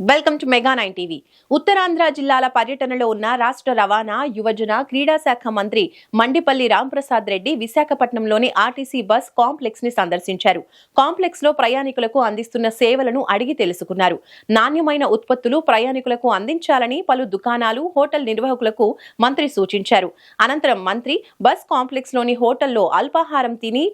Welcome to mega nine TV Uttarandhra జిల్లాల పర్యటనలో ఉన్న రాష్ట్ర రవాణా యువజన క్రీడా శాఖ మంత్రి మండిపల్లి రాంప్రసాద్ రెడ్డి విశాఖపట్నంలోని ఆర్టీసీ బస్ కాంప్లెక్స్ని సందర్శించారు. కాంప్లెక్స్లో ప్రయాణికులకు అందిస్తున్న సేవలను అడిగి తెలుసుకున్నారు. నాణ్యమైన ఉత్పత్తులు ప్రయాణికులకు అందించాలని పలు దుకాణాలు హోటల్ నిర్వాహకులకు మంత్రి సూచించారు. అనంతరం మంత్రి బస్ కాంప్లెక్స్లోని హోటల్లో అల్పాహారం తిని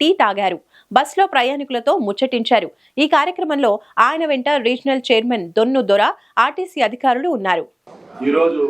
టీ తాగారు. బస్లో ప్రయాణికులతో ముచ్చటించారు. ఈ కార్యక్రమంలో ఆయన వెంట రీజనల్ చైర్మన్ దొన్ను దొర ఆర్టీసీ అధికారులు ఉన్నారు. ఈరోజు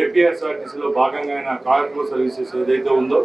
ఏపీఎస్ఆర్టీసీలో భాగంగా అయిన కార్గో సర్వీసెస్ ఏదైతే ఉందో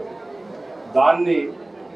దాన్ని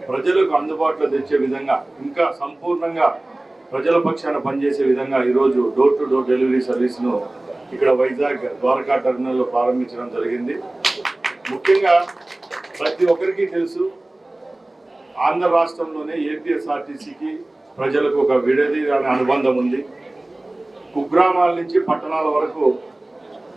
ప్రజలకు అందుబాటులో తెచ్చే విధంగా ఇంకా సంపూర్ణంగా ప్రజల పక్షాన పనిచేసే విధంగా ఈరోజు డోర్ టు డోర్ డెలివరీ సర్వీస్ను ఇక్కడ వైజాగ్ ద్వారకా టెర్మినల్లో ప్రారంభించడం జరిగింది. ముఖ్యంగా ప్రతి ఒక్కరికి తెలుసు ఆంధ్ర రాష్ట్రంలోనే ఏపీఎస్ఆర్టీసీకి ప్రజలకు ఒక విడదీరాని అనుబంధం ఉంది. కుగ్రామాల నుంచి పట్టణాల వరకు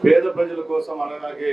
పేద ప్రజల కోసం అలాగే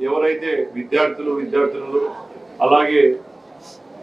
ఎవరైతే విద్యార్థులు విద్యార్థినులు అలాగే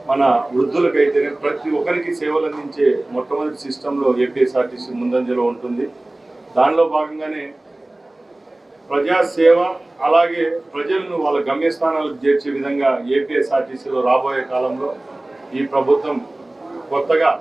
మన వృద్ధులకైతేనే ప్రతి ఒక్కరికి సేవలు అందించే మొట్టమొదటి సిస్టంలో ఏపీఎస్ఆర్టీసీ ముందంజలో ఉంటుంది. దానిలో భాగంగానే ప్రజా సేవ అలాగే ప్రజలను వాళ్ళ గమ్యస్థానాలకు చేర్చే విధంగా ఏపీఎస్ఆర్టీసీలో రాబోయే కాలంలో ఈ ప్రభుత్వం కొత్తగా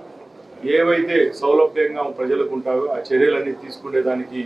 ఏవైతే సౌలభ్యంగా ప్రజలకు ఉంటాయో ఆ చర్యలన్నీ తీసుకునేదానికి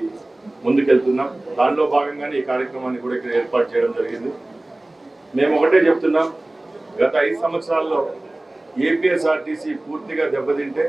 ముందుకెళ్తున్నాం. దానిలో భాగంగానే ఈ కార్యక్రమాన్ని కూడా ఇక్కడ ఏర్పాటు చేయడం జరిగింది. మేము ఒకటే చెప్తున్నాం గత ఐదు సంవత్సరాల్లో ఏపీఎస్ఆర్టీసీ పూర్తిగా దెబ్బతింటే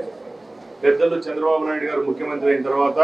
పెద్దలు చంద్రబాబు నాయుడు గారు ముఖ్యమంత్రి అయిన తర్వాత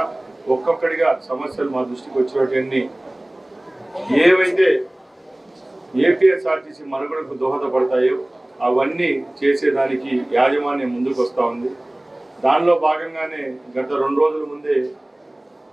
ఒక్కొక్కడిగా సమస్యలు మా దృష్టికి వచ్చినటువంటి ఏవైతే ఏపీఎస్ఆర్టీసీ మనుగడకు దోహదపడతాయో అవన్నీ చేసేదానికి యాజమాన్యం ముందుకు వస్తూ ఉంది. దానిలో భాగంగానే గత రెండు రోజుల ముందే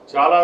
చాలా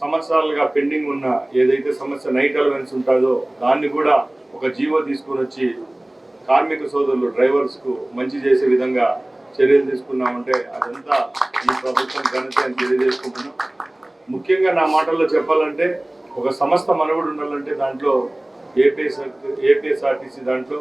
సంవత్సరాలుగా పెండింగ్ ఉన్న ఏదైతే సమస్య నైట్ అలవెన్స్ ఉంటుందో దాన్ని కూడా ఒక జీవో తీసుకొని వచ్చి కార్మిక సోదరులు డ్రైవర్స్కు మంచి చేసే విధంగా చర్యలు తీసుకున్నామంటే అదంతా ఈ ప్రభుత్వం ఘనత అని తెలియజేసుకుంటున్నాం. ముఖ్యంగా నా మాటల్లో చెప్పాలంటే ఒక సంస్థ మనవుడు ఉండాలంటే దాంట్లో ఏపీఎస్ ఏపీఎస్ఆర్టీసీ దాంట్లో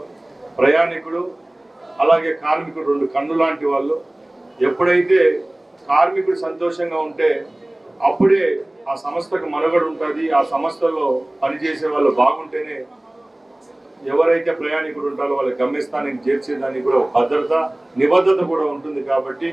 ప్రయాణికుడు అలాగే కార్మికుడు రెండు కన్ను లాంటి వాళ్ళు ఎప్పుడైతే కార్మికుడు సంతోషంగా ఉంటే అప్పుడే ఆ సంస్థకు మనుగడ ఉంటుంది ఆ సంస్థలో పనిచేసే వాళ్ళు బాగుంటేనే ఎవరైతే ప్రయాణికుడు ఉంటారో వాళ్ళ గమ్యస్థానానికి చేర్చేదానికి కూడా భద్రత నిబద్ధత కూడా ఉంటుంది కాబట్టి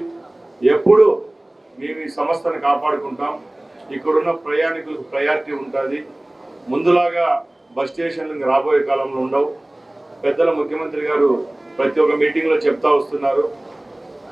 ఎప్పుడు మేము ఈ సంస్థను కాపాడుకుంటాం. ఇక్కడున్న ప్రయాణికులకు ప్రయారిటీ ఉంటుంది. ముందులాగా బస్ స్టేషన్లు రాబోయే కాలంలో ఉండవు. పెద్దల ముఖ్యమంత్రి గారు ప్రతి ఒక్క మీటింగ్లో చెప్తా వస్తున్నారు.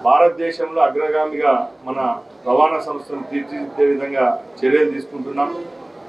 భారతదేశంలో అగ్రగామిగా మన రవాణా సంస్థను తీర్చిదిద్దే విధంగా చర్యలు తీసుకుంటున్నాం.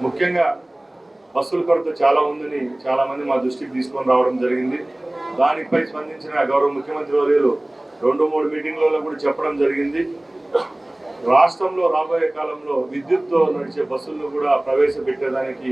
ముఖ్యంగా బస్సుల కొరత చాలా ఉందని చాలామంది మా దృష్టికి తీసుకొని రావడం జరిగింది. దానిపై స్పందించిన గౌరవ ముఖ్యమంత్రి వర్యులు రెండు మూడు మీటింగ్లలో కూడా చెప్పడం జరిగింది. రాష్ట్రంలో రాబోయే కాలంలో విద్యుత్తో నడిచే బస్సులను కూడా ప్రవేశపెట్టేదానికి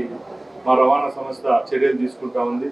మా రవాణా సంస్థ చర్యలు తీసుకుంటా ఉంది.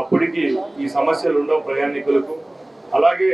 అప్పటికి ఈ సమస్యలు ఉండవు ప్రయాణికులకు. అలాగే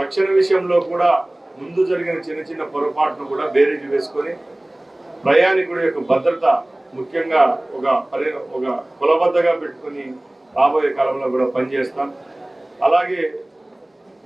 రక్షణ విషయంలో కూడా ముందు జరిగిన చిన్న చిన్న పొరపాటును కూడా బేరీజు వేసుకొని ప్రయాణికుడి యొక్క భద్రత ముఖ్యంగా ఒక పరి ఒక కులబద్దగా పెట్టుకొని రాబోయే కాలంలో కూడా పనిచేస్తాం. అలాగే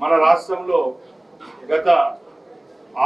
మన రాష్ట్రంలో గత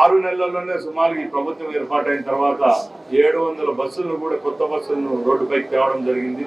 ఆరు నెలల్లోనే సుమారు ఈ ప్రభుత్వం ఏర్పాటైన తర్వాత ఏడు వందల బస్సులను కూడా కొత్త బస్సులను రోడ్డుపైకి తేవడం జరిగింది.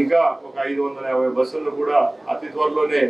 ఇంకా ఒక ఐదు వందల యాభై బస్సులను కూడా అతి త్వరలోనే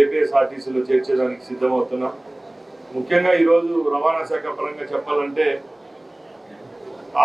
ఏపీఎస్ఆర్టీసీలో చేర్చేదానికి సిద్ధమవుతున్నాం. ముఖ్యంగా ఈరోజు రవాణా శాఖ పరంగా చెప్పాలంటే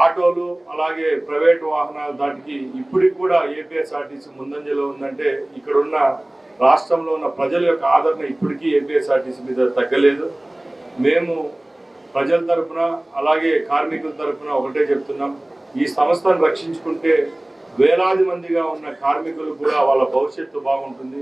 ఆటోలు అలాగే ప్రైవేట్ వాహనాల దాటికి ఇప్పటికి కూడా ఏపీఎస్ఆర్టీసీ ముందంజలో ఉందంటే ఇక్కడున్న రాష్ట్రంలో ఉన్న ప్రజల యొక్క ఆదరణ ఇప్పటికీ ఏపీఎస్ఆర్టీసీ మీద తగ్గలేదు. మేము ప్రజల తరఫున అలాగే కార్మికుల తరఫున ఒకటే చెప్తున్నాం. ఈ సంస్థను రక్షించుకుంటే వేలాది మందిగా ఉన్న కార్మికులు కూడా వాళ్ళ భవిష్యత్తు బాగుంటుంది.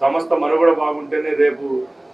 సంస్థ మనుగడ బాగుంటేనే రేపు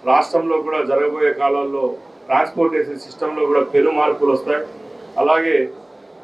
రాష్ట్రంలో కూడా జరగబోయే కాలాల్లో ట్రాన్స్పోర్టేషన్ సిస్టంలో కూడా పెను మార్పులు వస్తాయి. అలాగే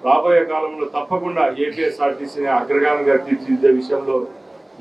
రాబోయే కాలంలో తప్పకుండా ఏపీఎస్ఆర్టీసీని అగ్రగామిగా తీర్చిదిద్దే విషయంలో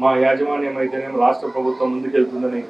మా యాజమాన్యం అయితేనేమో రాష్ట్ర ప్రభుత్వం ముందుకెళ్తుందని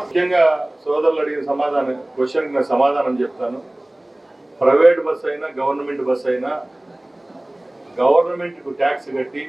ముఖ్యంగా సోదరులు అడిగిన సమాధానం క్వశ్చన్ సమాధానం చెప్తాను. ప్రైవేట్ బస్ అయినా గవర్నమెంట్ బస్ అయినా గవర్నమెంట్కు ట్యాక్స్ కట్టి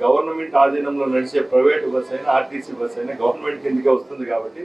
గవర్నమెంట్ ఆధీనంలో నడిచే ప్రైవేట్ బస్ అయినా ఆర్టీసీ బస్ అయినా గవర్నమెంట్ కిందకే వస్తుంది కాబట్టి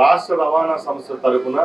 రాష్ట్ర రవాణా సంస్థ తరపున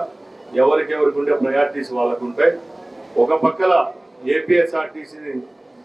ఎవరికెవరికి ఉండే ప్రయారిటీస్ వాళ్ళకు ఉంటాయి. ఒక పక్కల ఏపీఎస్ఆర్టీసీని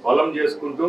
బలం చేసుకుంటూ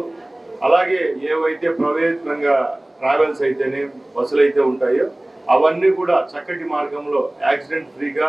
అలాగే ఏవైతే ప్రైవేట్ ట్రావెల్స్ అయితేనే బస్సులు అయితే ఉంటాయో అవన్నీ కూడా చక్కటి మార్గంలో యాక్సిడెంట్ ఫ్రీగా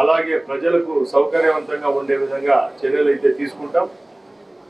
అలాగే ప్రజలకు సౌకర్యవంతంగా ఉండే విధంగా చర్యలు అయితే తీసుకుంటాం.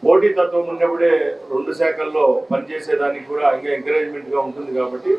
పోటీ తత్వం ఉన్నప్పుడే రెండు శాఖల్లో పనిచేసేదానికి కూడా ఇంకా ఎంకరేజ్మెంట్గా ఉంటుంది కాబట్టి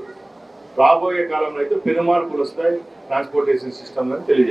రాబోయే కాలంలో అయితే పెనుమార్పులు వస్తాయి ట్రాన్స్పోర్టేషన్ సిస్టమ్ అని తెలియజేస్తాం.